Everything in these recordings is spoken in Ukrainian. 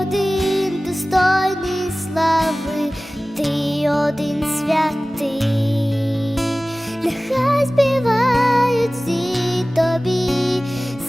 один достойний слави, ти один святий, нехай співають всі тобі,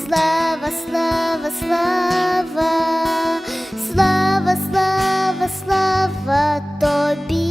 слава, слава, слава, слава, слава, слава тобі.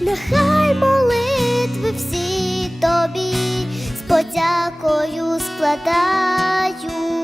Нехай молитви всі тобі. з Подякою складають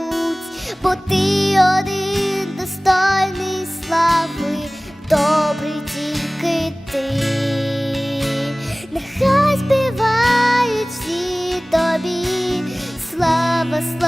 бо ти один достойний слави, добрий тільки ти. Нехай співають всі тобі, слава, слава,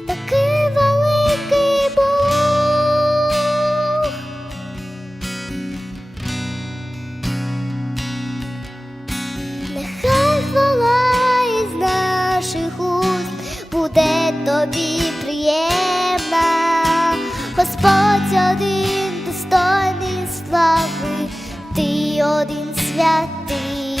приємна, Господь один достойний слави, ти один святий,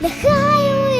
нехай у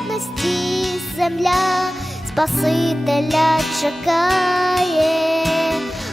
єдності земля Спасителя чекає,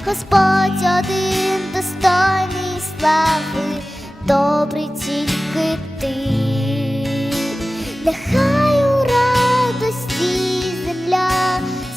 Господь один достойний слави, добрий тільки ти, нехай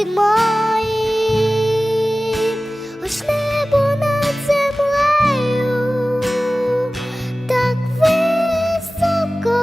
серці моїм, хоч небо над землею, так високо,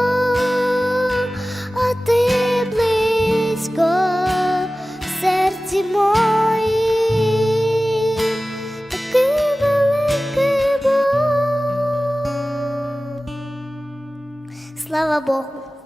а ти близько в серці моїм, такий великий Бог. Слава Богу.